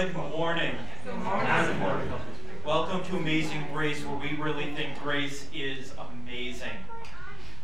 Good morning. Good morning. Welcome to Amazing Grace, where we really think grace is amazing.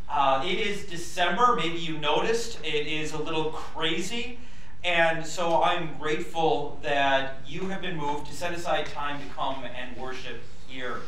Uh, it is December, maybe you noticed, it is a little crazy, and so I'm grateful that you have been moved to set aside time to come and worship here.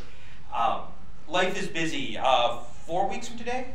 Uh, life is busy. Uh, four weeks from today?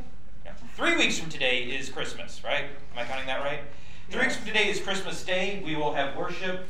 Three weeks from today is Christmas, right? Am I counting that right? Three weeks from today is Christmas Day. We will have worship,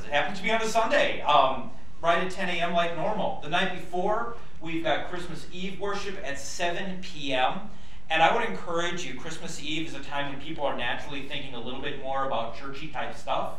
because it happens to be on a Sunday, um, right at 10 a.m. like normal. The night before, we've got Christmas Eve worship at 7 p.m. And I would encourage you, Christmas Eve is a time when people are naturally thinking a little bit more about churchy type stuff.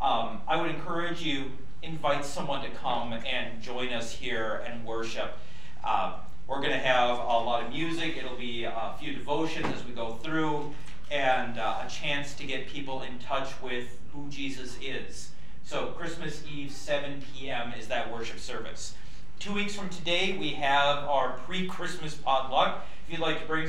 Um, I would encourage you, invite someone to come and join us here and worship. Uh, we're going to have a lot of music. It'll be a few devotions as we go through and uh, a chance to get people in touch with who Jesus is. So, Christmas Eve, 7 p.m., is that worship service. Two weeks from today, we have our pre Christmas potluck. If you'd like to bring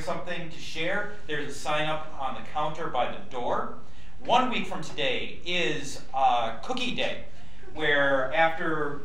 something to share, there's a sign up on the counter by the door. One week from today is uh, Cookie Day, where after,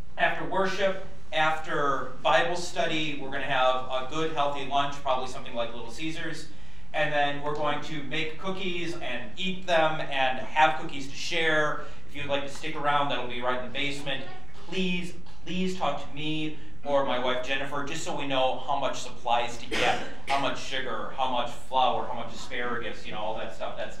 after worship, after Bible study, we're going to have a good, healthy lunch, probably something like Little Caesars and then we're going to make cookies and eat them and have cookies to share. You'd like to stick around, that'll be right in the basement. Please, please talk to me or my wife Jennifer, just so we know how much supplies to get, how much sugar, how much flour, how much asparagus, you know, all that stuff that's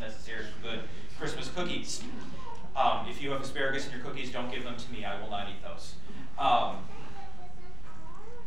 necessary for good Christmas cookies. Um, if you have asparagus in your cookies, don't give them to me. I will not eat those. Um,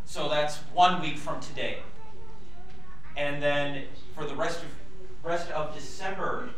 so that's one week from today. And then for the rest of rest of December,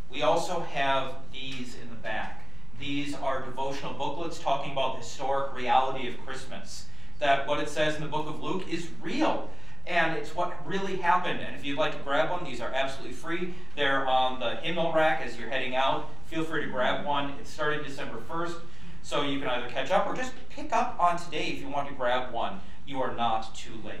we also have these in the back. These are devotional booklets talking about the historic reality of Christmas. That what it says in the book of Luke is real. And it's what really happened. And if you'd like to grab one, these are absolutely free. They're on the hymnal rack as you're heading out. Feel free to grab one. It started December 1st, so you can either catch up or just pick up on today if you want to grab one. You are not too late.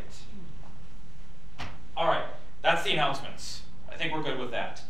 All right, that's the announcements. I think we're good with that.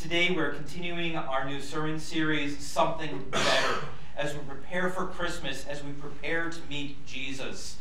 Today we're continuing our new sermon series, Something Better, as we prepare for Christmas, as we prepare to meet Jesus.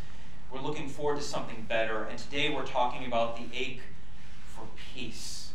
We're looking forward to something better, and today we're talking about the ache for peace.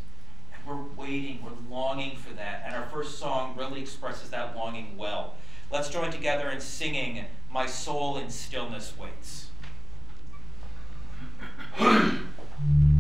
And we're waiting, we're longing for that, and our first song really expresses that longing well. Let's join together in singing, My Soul in Stillness Waits.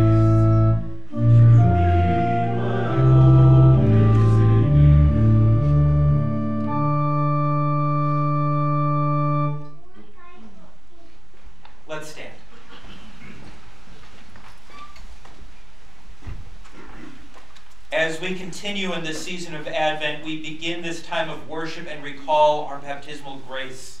we continue in this season of Advent, we begin this time of worship and recall our baptismal grace.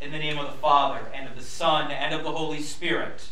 In the name of the Father, and of the Son, and of the Holy Spirit.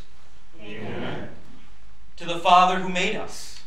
Amen. To the Father who made us.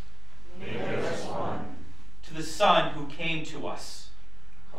Make us one. To the Son who came to us.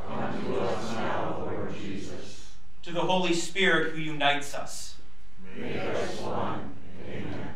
Come to us now, Lord Jesus. To the Holy Spirit who unites us. Make us one. Amen.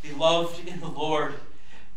Beloved in the Lord,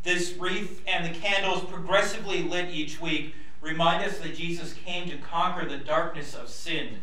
this wreath and the candles progressively lit each week remind us that Jesus came to conquer the darkness of sin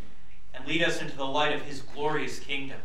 and lead us into the light of his glorious kingdom.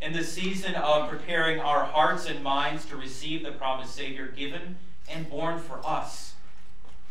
In the season of preparing our hearts and minds to receive the promised Savior given and born for us,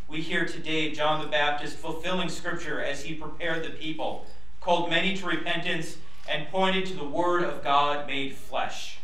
we hear today John the Baptist fulfilling Scripture as he prepared the people, called many to repentance, and pointed to the Word of God made flesh.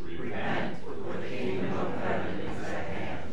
Repent, for the kingdom of heaven is at hand.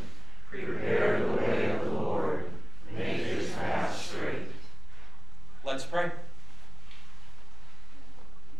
Prepare the way of the Lord. Make his path straight. Let's pray.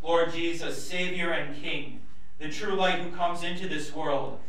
Lord Jesus, Savior and King, the true light who comes into this world,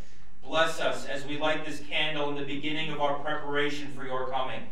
bless us as we light this candle in the beginning of our preparation for your coming.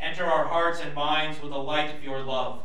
Enter our hearts and minds with the light of your love,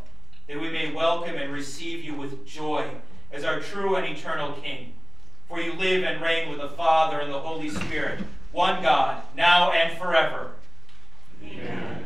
that we may welcome and receive you with joy as our true and eternal King. For you live and reign with the Father and the Holy Spirit, one God, now and forever. Amen.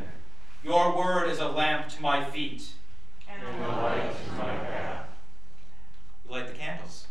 Your word is a lamp to my feet And a light to my path. We light the candles.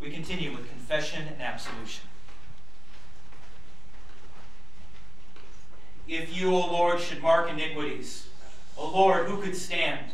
We continue with confession and absolution. If you, O Lord, should mark iniquities, O Lord, who could stand?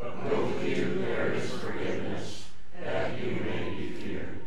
But with you there is forgiveness, that you may be feared.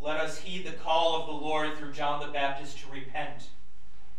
Let us heed the call of the Lord through John the Baptist to repent,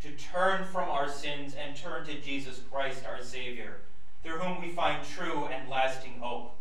to turn from our sins and turn to Jesus Christ our Savior, through whom we find true and lasting hope.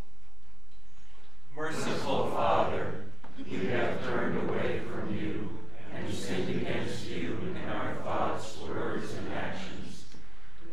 Merciful Father, we have turned away from you and sinned against you in our thoughts, words, and actions.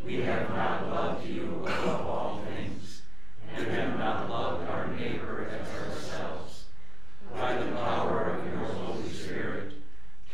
We have not loved you above all things, and have not loved our neighbor as ourselves. By the power of your Holy Spirit,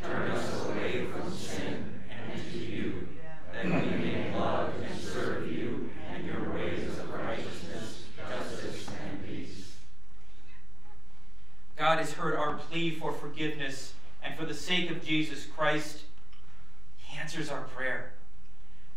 turn us away from sin and to you, that we may love and serve you and your ways of righteousness, justice, and peace. God has heard our plea for forgiveness, and for the sake of Jesus Christ, He answers our prayer.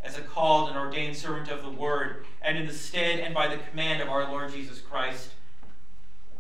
As a called and ordained servant of the Word, and in the stead and by the command of our Lord Jesus Christ,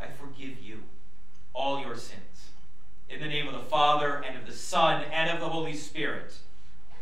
I forgive you all your sins. In the name of the Father, and of the Son, and of the Holy Spirit.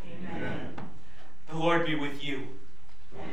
Amen. The Lord be with you.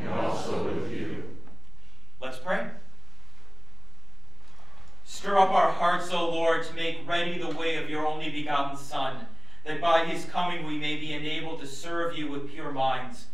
And also with you. Let's pray. Stir up our hearts, O Lord, to make ready the way of your only begotten Son, that by his coming we may be enabled to serve you with pure minds.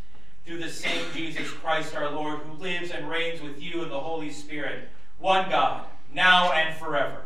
Through the same Jesus Christ our Lord, who lives and reigns with you in the Holy Spirit, one God, now and forever.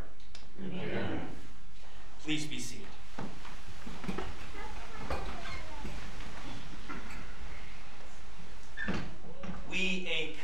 Amen. Please be seated. We ache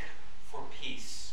for peace.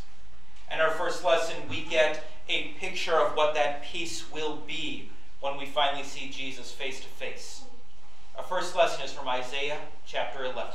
And our first lesson, we get a picture of what that peace will be when we finally see Jesus face to face. Our first lesson is from Isaiah chapter 11.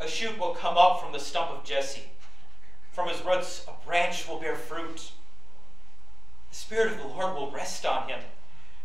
A shoot will come up from the stump of Jesse. From his roots, a branch will bear fruit. The Spirit of the Lord will rest on him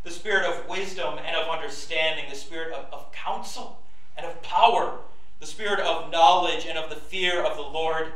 the Spirit of wisdom and of understanding, the Spirit of, of counsel and of power, the Spirit of knowledge and of the fear of the Lord.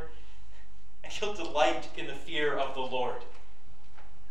And he'll delight in the fear of the Lord.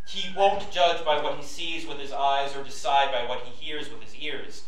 He won't judge by what he sees with his eyes or decide by what he hears with his ears.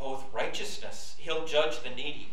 But with righteousness, he'll judge the needy.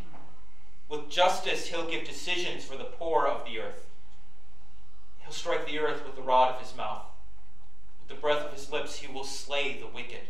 With justice, he'll give decisions for the poor of the earth. He'll strike the earth with the rod of his mouth. With the breath of his lips, he will slay the wicked.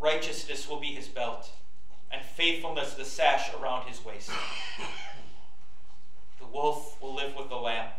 Righteousness will be his belt, and faithfulness the sash around his waist. The wolf will live with the lamb.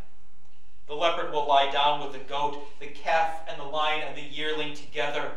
The leopard will lie down with the goat, the calf and the lion and the yearling together,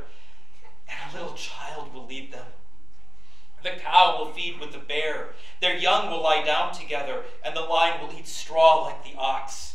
and a little child will lead them. The cow will feed with the bear. Their young will lie down together, and the lion will eat straw like the ox.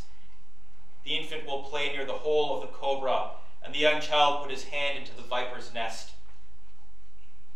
The infant will play near the hole of the cobra, and the young child put his hand into the viper's nest.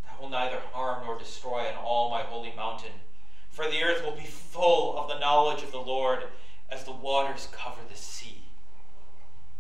I will neither harm nor destroy on all my holy mountain, for the earth will be full of the knowledge of the Lord as the waters cover the sea.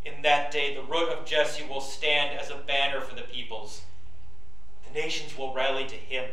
In that day, the root of Jesse will stand as a banner for the peoples. The nations will rally to him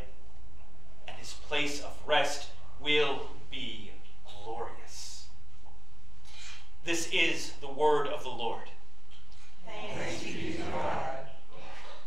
and his place of rest will be glorious. This is the word of the Lord. Thanks be God.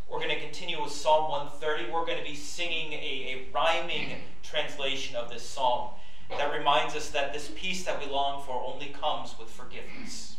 We're going to continue with Psalm 130. We're going to be singing a, a rhyming translation of this psalm that reminds us that this peace that we long for only comes with forgiveness.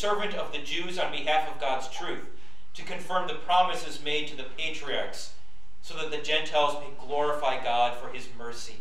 servant of the Jews on behalf of God's truth, to confirm the promises made to the patriarchs, so that the Gentiles may glorify God for his mercy.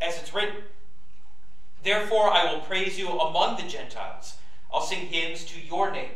As it's written, Therefore I will praise you among the Gentiles. I'll sing hymns to your name.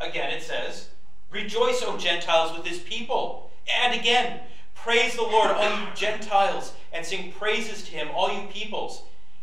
Again it says, Rejoice, O Gentiles, with his people. And again, praise the Lord, all you Gentiles, and sing praises to him, all you peoples.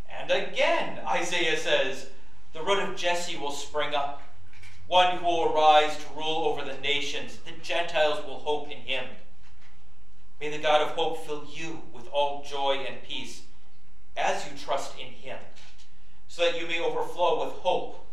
And again, Isaiah says, the root of Jesse will spring up, one who will arise to rule over the nations. The Gentiles will hope in him. May the God of hope fill you with all joy and peace as you trust in him, so that you may overflow with hope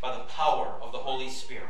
by the power of the Holy Spirit.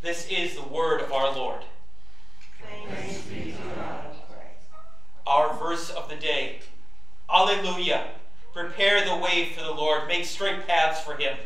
This is the word of our Lord. Thanks be to God. Our verse of the day Alleluia! Prepare the way for the Lord, make straight paths for him.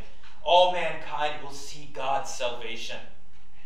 All mankind will see God's salvation.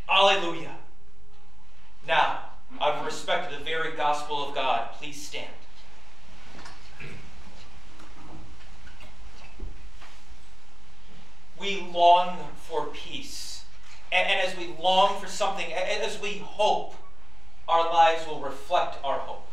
Alleluia! Now, out of respect to the very gospel of God, please stand. We long for peace. And, and as we long for something, as we hope, our lives will reflect our hope.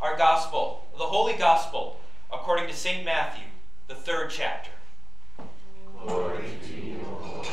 Our gospel, the Holy Gospel, according to St. Matthew, the third chapter. Glory to you, Lord.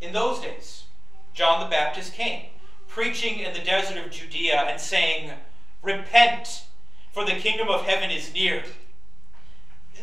In those days, John the Baptist came, preaching in the desert of Judea and saying, Repent, for the kingdom of heaven is near.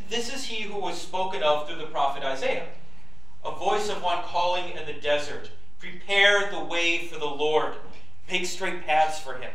This is he who was spoken of through the prophet Isaiah, a voice of one calling in the desert, Prepare the way for the Lord, make straight paths for him.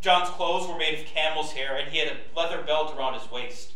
John's clothes were made of camel's hair, and he had a leather belt around his waist.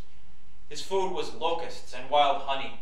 His food was locusts and wild honey.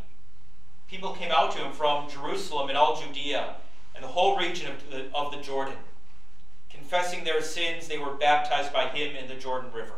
People came out to him from Jerusalem and all Judea and the whole region of the, of the Jordan. Confessing their sins, they were baptized by him in the Jordan River.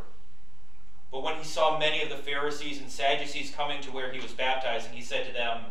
But when he saw many of the Pharisees and Sadducees coming to where he was baptizing, he said to them,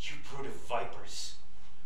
You brood of vipers,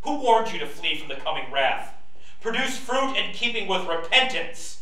who warned you to flee from the coming wrath? Produce fruit in keeping with repentance.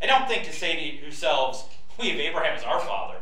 And don't think to say to yourselves, We have Abraham as our father.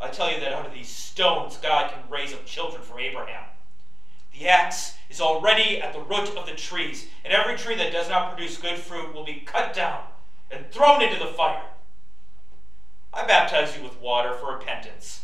I tell you that out of these stones God can raise up children from Abraham. The axe is already at the root of the trees, and every tree that does not produce good fruit will be cut down and thrown into the fire. I baptize you with water for repentance,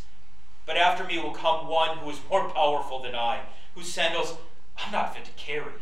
but after me will come one who is more powerful than I, whose sandals I'm not fit to carry.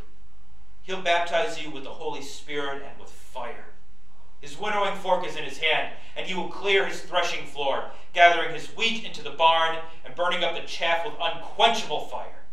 He'll baptize you with the Holy Spirit and with fire. His winnowing fork is in his hand, and he will clear his threshing floor, gathering his wheat into the barn and burning up the chaff with unquenchable fire.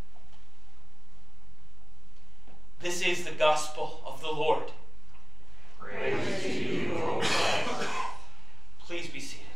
This is the gospel of the Lord. Praise to you, O Christ. Please be seated.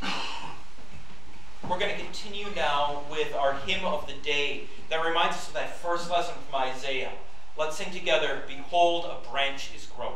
We're going to continue now with our hymn of the day that reminds us of that first lesson from Isaiah. Let's sing together Behold, a branch is growing.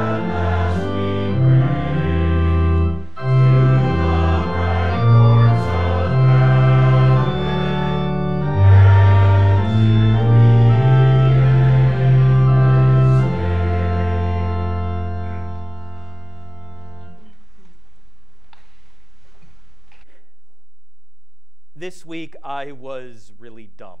this week I was really dumb.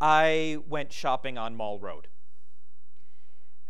I went shopping on Mall Road.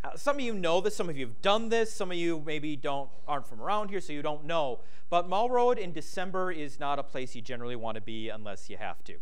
Uh, some of you know this, some of you have done this, some of you maybe don't aren't from around here, so you don't know. But Mall Road in December is not a place you generally want to be unless you have to.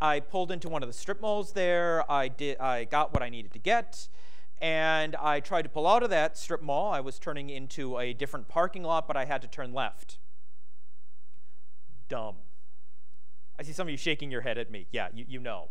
I pulled into one of the strip malls there. I did I got what I needed to get, and I tried to pull out of that strip mall. I was turning into a different parking lot, but I had to turn left. Dumb. I see some of you shaking your head at me. Yeah, you, you know.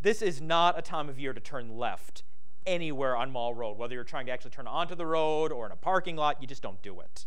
This is not a time of year to turn left anywhere on Mall Road, whether you're trying to actually turn onto the road or in a parking lot, you just don't do it.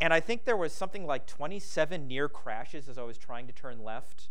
And I think there was something like 27 near crashes as I was trying to turn left.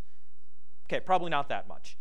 Okay, probably not that much.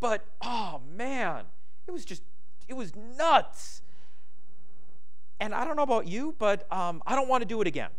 But oh man, it was just, it was nuts. And I don't know about you, but um, I don't want to do it again.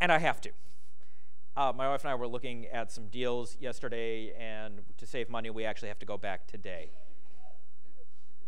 And I have to. Uh, my wife and I were looking at some deals yesterday, and to save money, we actually have to go back today.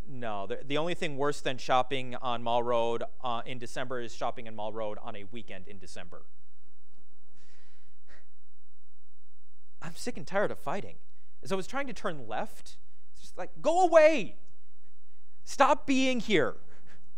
No, the, the only thing worse than shopping on Mall Road uh, in December is shopping in Mall Road on a weekend in December. I'm sick and tired of fighting. As I was trying to turn left, it's just like, go away! Stop being here!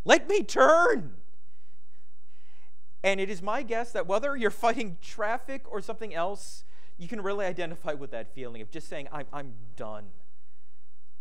Let me turn! And it is my guess that whether you're fighting traffic or something else, you can really identify with that feeling of just saying, I'm, I'm done.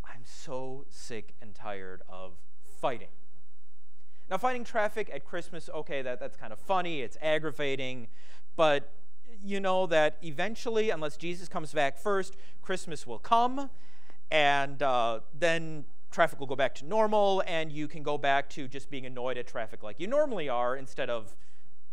I'm so sick and tired of fighting. Now, fighting traffic at Christmas, okay, that, that's kind of funny, it's aggravating, but you know that eventually, unless Jesus comes back first, Christmas will come, and uh, then traffic will go back to normal, and you can go back to just being annoyed at traffic like you normally are instead of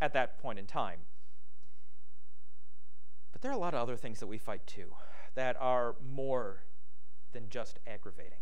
at that point in time. But there are a lot of other things that we fight too that are more than just aggravating.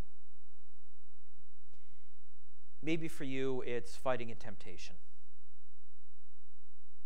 Maybe for you, it's fighting a temptation.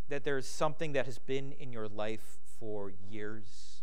That there's something that has been in your life for years,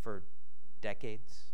for decades,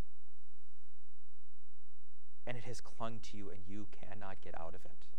and it has clung to you and you cannot get out of it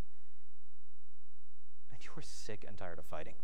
you are sick and tired of fighting.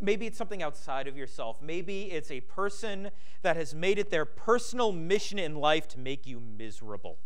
Maybe it's something outside of yourself. Maybe it's a person that has made it their personal mission in life to make you miserable.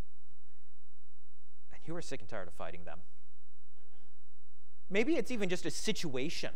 And you are sick and tired of fighting them. Maybe it's even just a situation.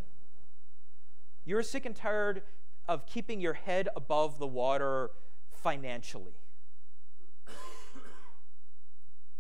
You're sick and tired of keeping your head above the water financially.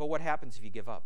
But what happens if you give up?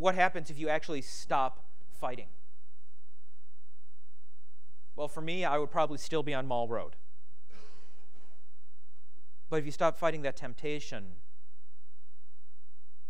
What happens if you actually stop fighting? Well, for me, I would probably still be on Mall Road. But if you stop fighting that temptation,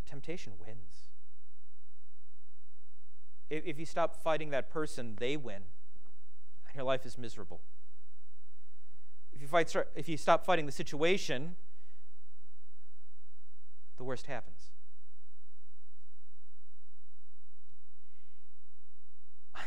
the temptation wins. If if you stop fighting that person, they win, and your life is miserable. If you, fight, if you stop fighting the situation, the worst happens.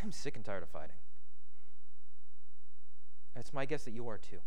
I'm sick and tired of fighting. It's my guess that you are too.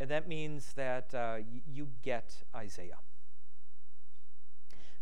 And that means that uh, you get Isaiah.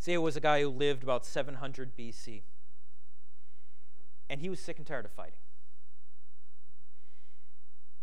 Isaiah was a guy who lived about 700 BC. And he was sick and tired of fighting.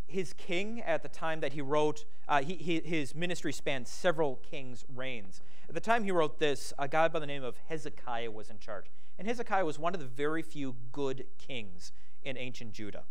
His king, at the time that he wrote, uh, he, he, his ministry spanned several kings' reigns. At the time he wrote this, a guy by the name of Hezekiah was in charge. And Hezekiah was one of the very few good kings in ancient Judah.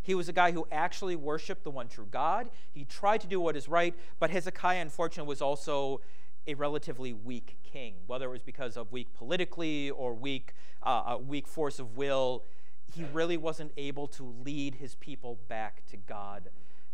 He was a guy who actually worshiped the one true God. He tried to do what is right, but Hezekiah, unfortunately, was also a relatively weak king, whether it was because of weak politically or weak, uh, a weak force of will. He really wasn't able to lead his people back to God.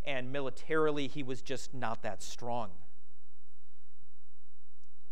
And militarily, he was just not that strong.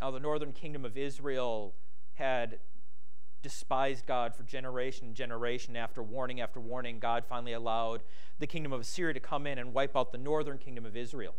Now, the northern kingdom of Israel had despised God for generation and generation after warning after warning, God finally allowed the kingdom of Assyria to come in and wipe out the northern kingdom of Israel.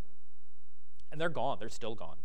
And they're gone, they're still gone.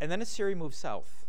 And then Assyria moved south,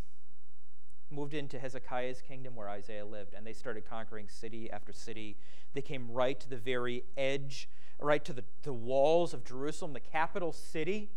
moved into Hezekiah's kingdom where Isaiah lived, and they started conquering city after city. They came right to the very edge, right to the, the walls of Jerusalem, the capital city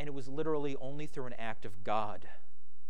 and it was literally only through an act of God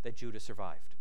that Judah survived.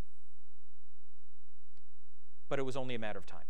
But it was only a matter of time.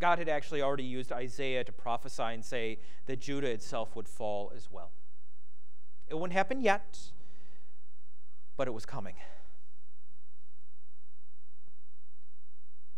God had actually already used Isaiah to prophesy and say that Judah itself would fall as well. It wouldn't happen yet, but it was coming.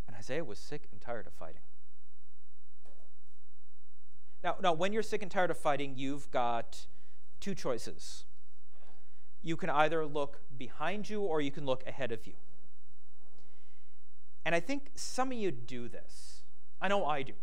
And Isaiah was sick and tired of fighting. Now, now, when you're sick and tired of fighting, you've got two choices. You can either look behind you or you can look ahead of you. And I think some of you do this. I know I do.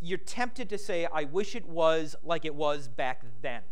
You're tempted to say, I wish it was like it was back then.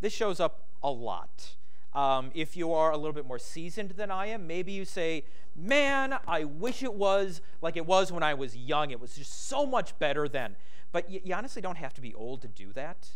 This shows up a lot. Um, if you are a little bit more seasoned than I am, maybe you say, Man, I wish it was like it was when I was young. It was just so much better then. But you, you honestly don't have to be old to do that.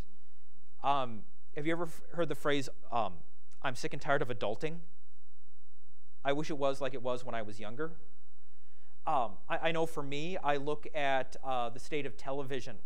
Um, have you ever heard the phrase, um, I'm sick and tired of adulting? I wish it was like it was when I was younger. Um, I, I, know for me, I look at uh, the state of television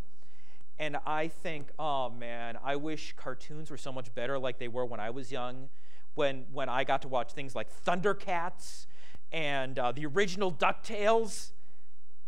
and I think, oh man, I wish cartoons were so much better like they were when I was young, when, when I got to watch things like Thundercats and uh, the original DuckTales.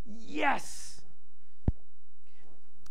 Yes!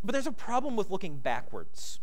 But there's a problem with looking backwards.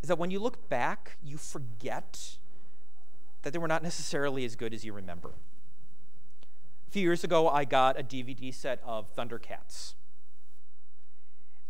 Is that when you look back, you forget that they were not necessarily as good as you remember. A few years ago, I got a DVD set of Thundercats.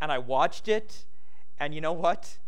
And I watched it, and you know what?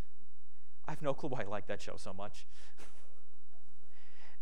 I have no clue why I like that show so much.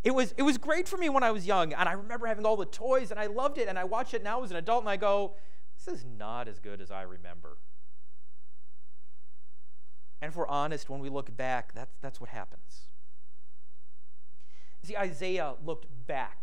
it was, it was great for me when I was young, and I remember having all the toys, and I loved it, and I watch it now as an adult, and I go, this is not as good as I remember. And if we're honest, when we look back, that's, that's what happens. See, Isaiah looked back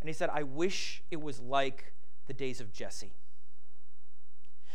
and he said, I wish it was like the days of Jesse.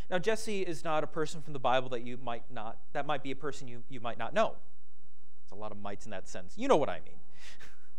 Now, Jesse is not a person from the Bible that you might not, that might be a person you, you might not know. It's a lot of mites in that sense. You know what I mean.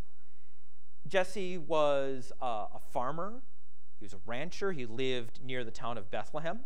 Jesse was uh, a farmer, he was a rancher, he lived near the town of Bethlehem.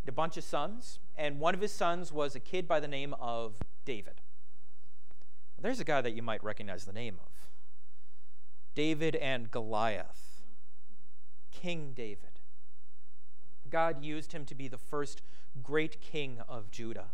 He had a bunch of sons, and one of his sons was a kid by the name of David. there's a guy that you might recognize the name of David and Goliath, King David. God used him to be the first great king of Judah.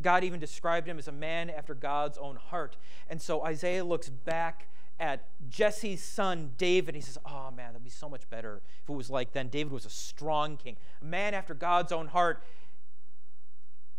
God even described him as a man after God's own heart. And so Isaiah looks back at Jesse's son David. He says, Oh man, that'd be so much better if it was like then. David was a strong king, a man after God's own heart.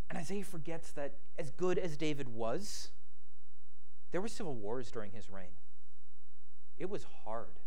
And Isaiah forgets that as good as David was, there were civil wars during his reign. It was hard.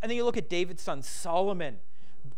And then you look at David's son Solomon,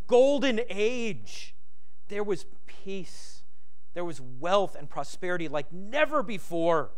golden age. There was peace, there was wealth and prosperity like never before.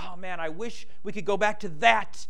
Oh man, I wish we could go back to that.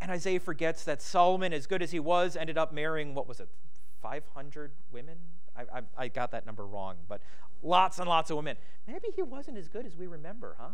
And Isaiah forgets that Solomon, as good as he was, ended up marrying, what was it, 500 women? I, I, I got that number wrong, but lots and lots of women. Maybe he wasn't as good as we remember, huh?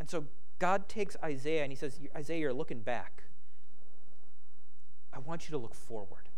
And so God takes Isaiah and he says, Isaiah, you're looking back. I want you to look forward.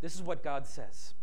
This is what God says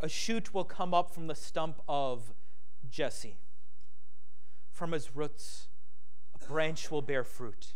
A shoot will come up from the stump of Jesse. From his roots, a branch will bear fruit.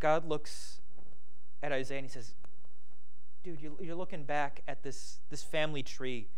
God looks at Isaiah and he says, Dude, you're looking back at this, this family tree.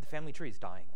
The family tree is dying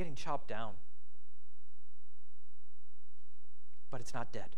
getting chopped down. But it's not dead.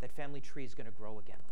That family tree is going to grow again.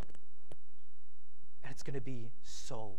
And it's going to be so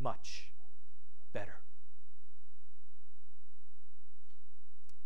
much better.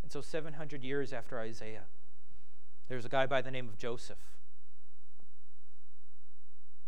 And so, 700 years after Isaiah, there's a guy by the name of Joseph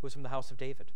who was from the house of David,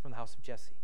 from the house of Jesse.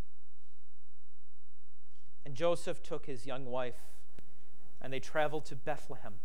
And Joseph took his young wife and they traveled to Bethlehem.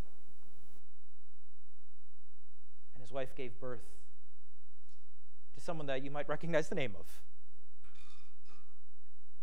And his wife gave birth to someone that you might recognize the name of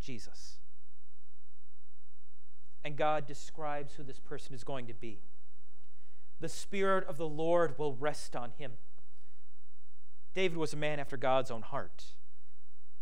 Jesus. And God describes who this person is going to be. the Spirit of the Lord will rest on him. David was a man after God's own heart.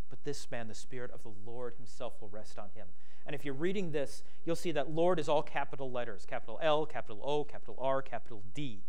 But this man, the Spirit of the Lord himself, will rest on him. And if you're reading this, you'll see that Lord is all capital letters capital L, capital O, capital R, capital D.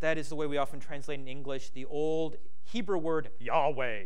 That is the way we often translate in English the old Hebrew word Yahweh,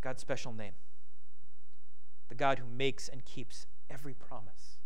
God's special name. The God who makes and keeps every promise.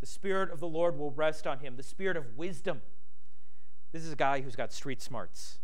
The Spirit of the Lord will rest on him, the Spirit of wisdom. This is a guy who's got street smarts.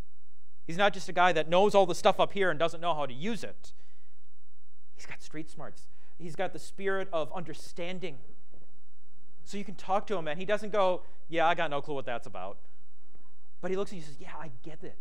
He's not just a guy that knows all the stuff up here and doesn't know how to use it. He's got street smarts. He's got the spirit of understanding. So you can talk to him and he doesn't go, Yeah, I got no clue what that's about. But he looks at you and says, Yeah, I get it.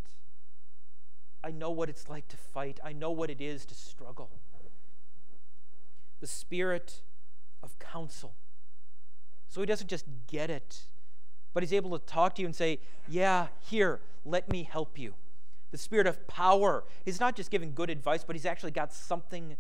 I know what it's like to fight, I know what it is to struggle. The spirit of counsel. So he doesn't just get it, but he's able to talk to you and say, Yeah, here, let me help you. The spirit of power. He's not just giving good advice, but he's actually got something,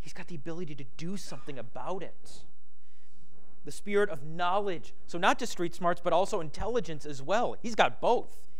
he's got the ability to do something about it. The spirit of knowledge. So, not just street smarts, but also intelligence as well. He's got both.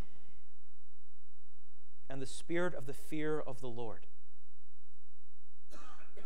And the spirit of the fear of the Lord.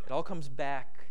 It all comes back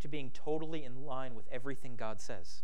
to being totally in line with everything God says.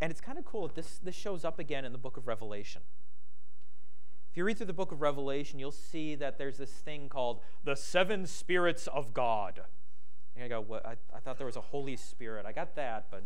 And it's kind of cool that this, this shows up again in the book of Revelation. If you read through the book of Revelation, you'll see that there's this thing called the seven spirits of God. And I go, what? I, I thought there was a Holy Spirit. I got that, but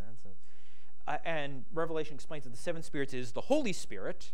a, uh, and Revelation explains that the seven spirits is the Holy Spirit,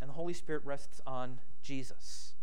and the Holy Spirit rests on Jesus.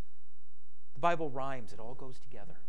The Bible rhymes, it all goes together.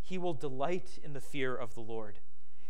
He will delight in the fear of the Lord.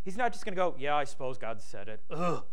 He's not just going to go, yeah, I suppose God said it. Ugh.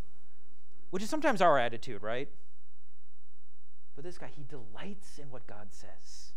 Which is sometimes our attitude, right? But this guy, he delights in what God says.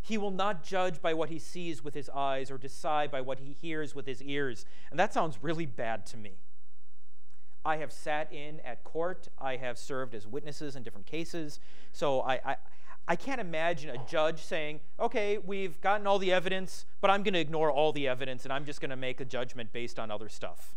He will not judge by what he sees with his eyes or decide by what he hears with his ears. And that sounds really bad to me. I have sat in at court, I have served as witnesses in different cases. So I, I, I can't imagine a oh. judge saying, okay, we've gotten all the evidence, but I'm going to ignore all the evidence and I'm just going to make a judgment based on other stuff.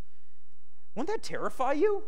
Wouldn't that terrify you?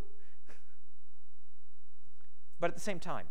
But at the same time,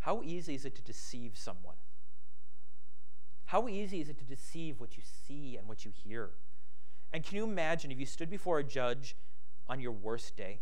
how easy is it to deceive someone? How easy is it to deceive what you see and what you hear? And can you imagine if you stood before a judge on your worst day?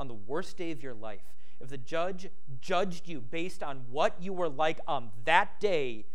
On the worst day of your life, if the judge judged you based on what you were like on that day,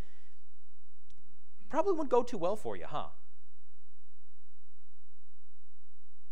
probably wouldn't go too well for you, huh?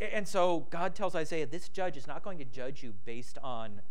And so God tells Isaiah, this judge is not going to judge you based on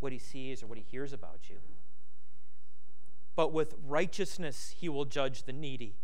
what he sees or what he hears about you. But with righteousness, he will judge the needy.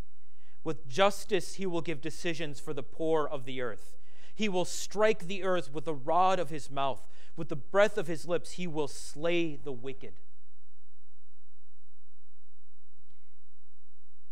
With justice, he will give decisions for the poor of the earth. He will strike the earth with the rod of his mouth. With the breath of his lips, he will slay the wicked.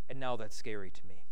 And now that's scary to me.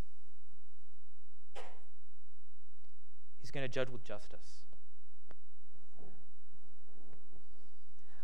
He's going to judge with justice.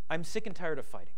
I'm sick and tired of fighting.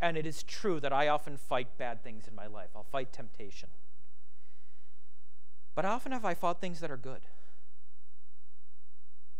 And it is true that I often fight bad things in my life. I'll fight temptation. But often have I fought things that are good.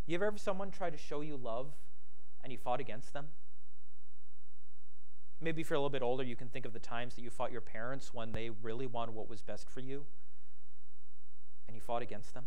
You ever have someone try to show you love and you fought against them? Maybe if you're a little bit older, you can think of the times that you fought your parents when they really wanted what was best for you and you fought against them.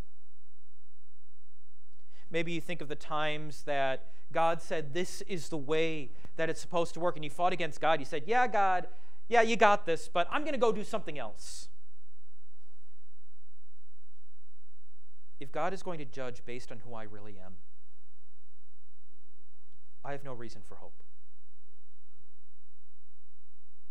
Maybe you think of the times that God said, This is the way that it's supposed to work, and you fought against God. You said, Yeah, God, yeah, you got this, but I'm going to go do something else. If God is going to judge based on who I really am, I have no reason for hope.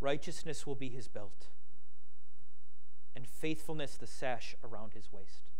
Righteousness will be his belt, and faithfulness the sash around his waist.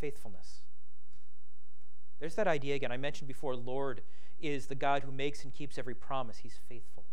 Faithfulness. There's that idea again. I mentioned before, Lord is the God who makes and keeps every promise. He's faithful.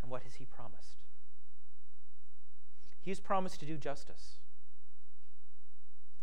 And what has he promised? He's promised to do justice.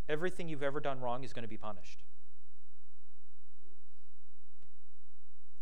Everything you've ever done wrong is going to be punished.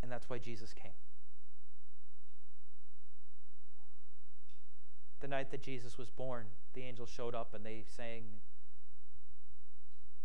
And that's why Jesus came. The night that Jesus was born, the angels showed up and they sang,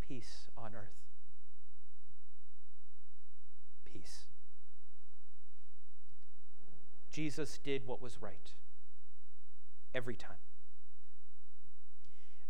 Peace on earth. Peace. Jesus did what was right every time.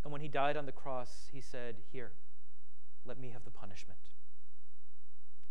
And when he died on the cross, he said, Here, let me have the punishment.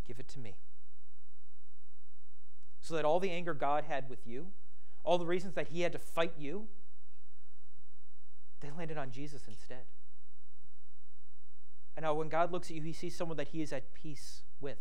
Give it to me. So that all the anger God had with you, all the reasons that he had to fight you, they landed on Jesus instead. And now, when God looks at you, he sees someone that he is at peace with.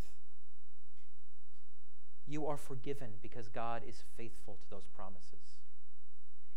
You are forgiven because God is faithful to those promises.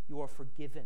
You are forgiven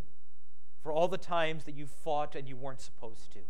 for all the times that you fought and you weren't supposed to.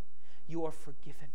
You are forgiven.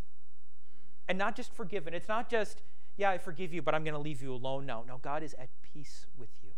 And not just forgiven, it's not just, yeah, I forgive you, but I'm going to leave you alone now. No, God is at peace with you.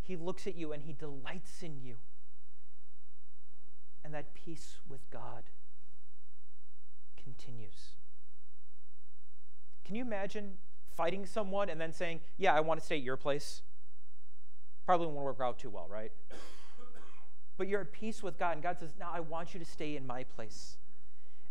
He looks at you and he delights in you. And that peace with God continues. Can you imagine fighting someone and then saying, Yeah, I want to stay at your place? Probably won't work out too well, right? But you're at peace with God, and God says, Now I want you to stay in my place.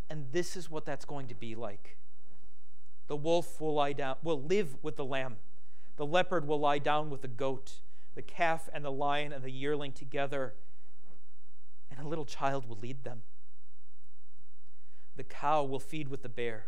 And this is what that's going to be like. The wolf will lie down, will live with the lamb. The leopard will lie down with the goat. The calf and the lion and the yearling together, and a little child will lead them. The cow will feed with the bear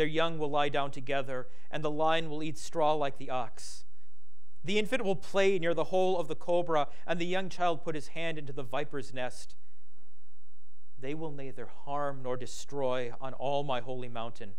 their young will lie down together, and the lion will eat straw like the ox. The infant will play near the hole of the cobra, and the young child put his hand into the viper's nest. They will neither harm nor destroy on all my holy mountain,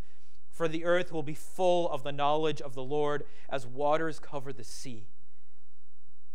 for the earth will be full of the knowledge of the Lord as waters cover the sea.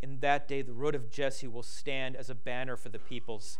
In that day, the root of Jesse will stand as a banner for the peoples.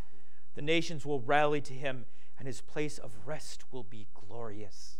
The nations will rally to him, and his place of rest will be glorious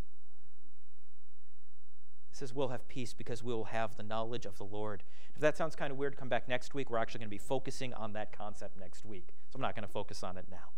says we'll have peace because we will have the knowledge of the Lord. If that sounds kind of weird, come back next week. We're actually going to be focusing on that concept next week. So I'm not going to focus on it now.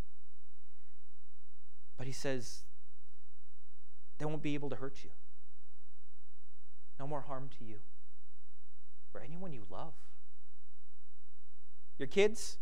But he says they won't be able to hurt you. No more harm to you or anyone you love. Your kids,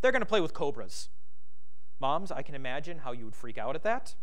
they're going to play with cobras. Moms, I can imagine how you would freak out at that.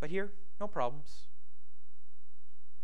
But here, no problems.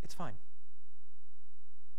It's fine.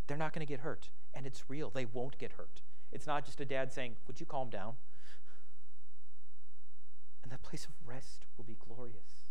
They're not going to get hurt. And it's real. They won't get hurt. It's not just a dad saying, Would you calm down? And that place of rest will be glorious.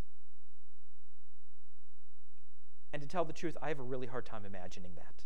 And to tell the truth, I have a really hard time imagining that.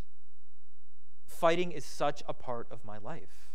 Fighting is such a part of my life.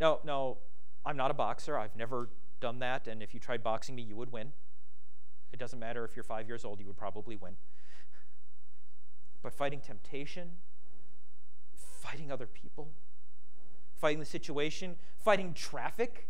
No, no, I'm not a boxer. I've never done that. And if you tried boxing me, you would win. It doesn't matter if you're five years old, you would probably win. But fighting temptation, fighting other people, fighting the situation, fighting traffic,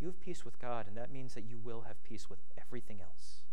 you have peace with God, and that means that you will have peace with everything else.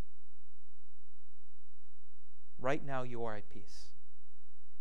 Right now, you are at peace.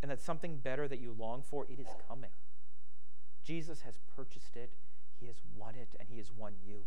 And that something better that you long for, it is coming. Jesus has purchased it, He has won it, and He has won you.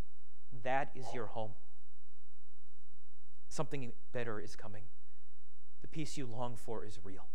That is your home. Something better is coming. The peace you long for is real.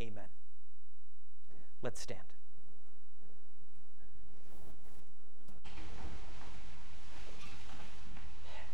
Amen. Let's stand.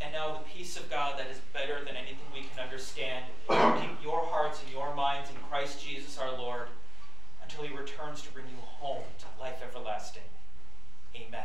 And now the peace of God that is better than anything we can understand, keep your hearts and your minds in Christ Jesus our Lord until he returns to bring you home to life everlasting. Amen.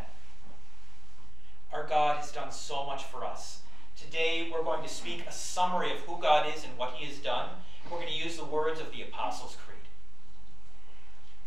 Our God has done so much for us. Today, we're going to speak a summary of who God is and what he has done. We're going to use the words of the Apostles' Creed.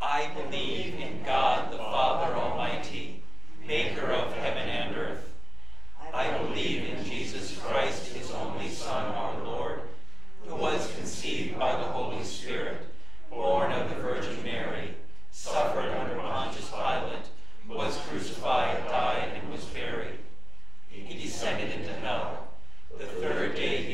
I believe in God the Father Almighty, maker of heaven and earth. I believe in Jesus Christ, his only Son, our Lord, who was conceived by the Holy Spirit, born of the Virgin Mary, suffered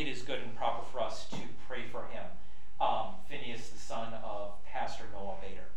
it is good and proper for us to pray for him. Um, Phineas, the son of Pastor Noah Bader.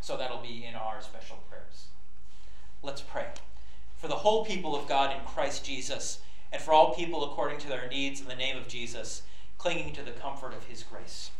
So that'll be in our special prayers. Let's pray. For the whole people of God in Christ Jesus, and for all people according to their needs in the name of Jesus, clinging to the comfort of his grace.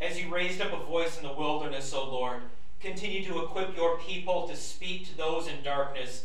As you raised up a voice in the wilderness, O Lord, continue to equip your people to speak to those in darkness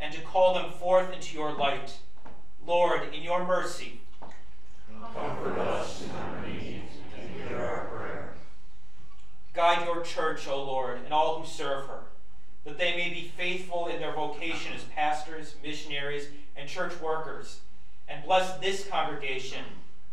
and to call them forth into your light. Lord, in your mercy, comfort us in our needs and hear our prayer. Guide your church, O Lord, and all who serve her that they may be faithful in their vocation as pastors, missionaries, and church workers. And bless this congregation,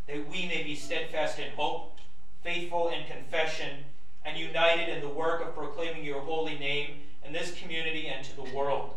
that we may be steadfast in hope, faithful in confession, and united in the work of proclaiming your holy name in this community and to the world.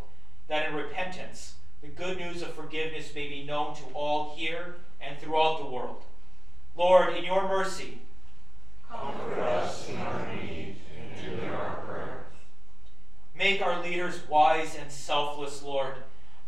That in repentance, the good news of forgiveness may be known to all here and throughout the world. Lord, in your mercy, comfort us in our need and hear our Make our leaders wise and selfless, Lord,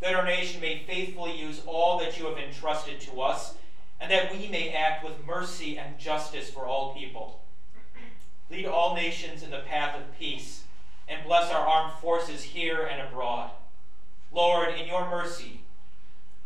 that our nation may faithfully use all that you have entrusted to us, and that we may act with mercy and justice for all people. Lead all nations in the path of peace, and bless our armed forces here and abroad. Lord, in your mercy,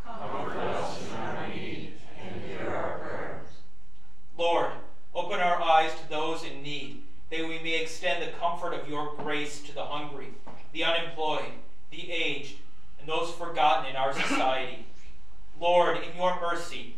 comfort us in our need and hear our prayers. Lord, open our eyes to those in need that we may extend the comfort of your grace to the hungry, the unemployed, the aged, and those forgotten in our society. Lord, in your mercy,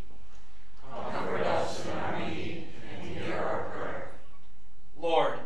comfort us in our need and hear our prayer. Lord,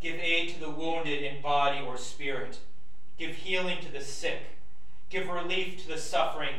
give aid to the wounded in body or spirit. Give healing to the sick. Give relief to the suffering,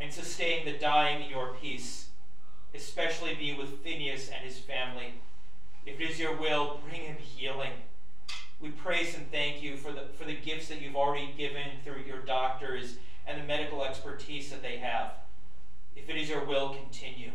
and sustain the dying in your peace. Especially be with Phineas and his family if it is your will, bring him healing. We praise and thank you for the, for the gifts that you've already given through your doctors and the medical expertise that they have. If it is your will, continue.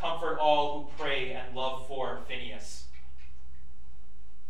Comfort all who pray and love for Phineas.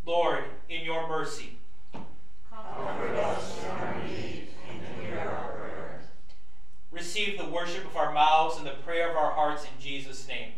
Lord, in your mercy, comfort us in our need and hear our prayers. Receive the worship of our mouths and the prayer of our hearts in Jesus' name.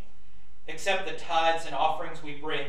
Accept the tithes and offerings we bring,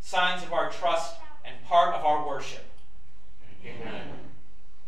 signs of our trust and part of our worship. Amen.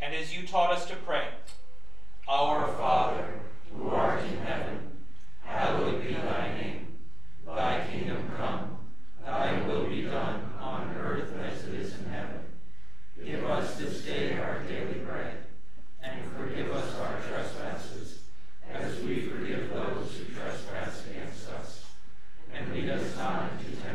And as you taught us to pray, Our Father, who art in heaven, hallowed be thy name. Thy kingdom come, thy will be done on earth as it is in heaven. Give us this day our daily bread,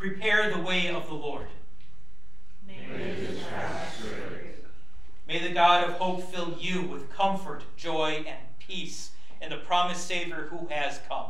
Prepare the way of the Lord. May, May the God of hope fill you with comfort, joy, and peace in the promised Savior who has come.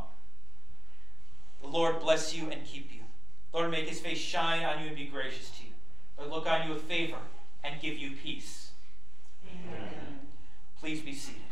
The Lord bless you and keep you. Lord, make his face shine on you and be gracious to you. Lord, look on you with favor and give you peace. Amen. Please be seated.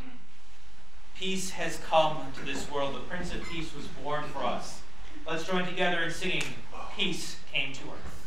Peace has come to this world. The Prince of Peace was born for us. Let's join together in singing peace came to earth.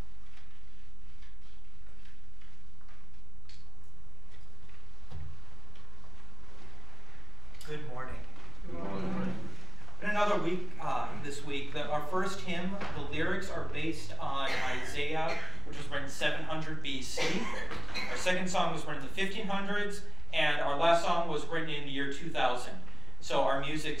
second song was written in the 1500s, and our last song was written in the year 2000. So our music.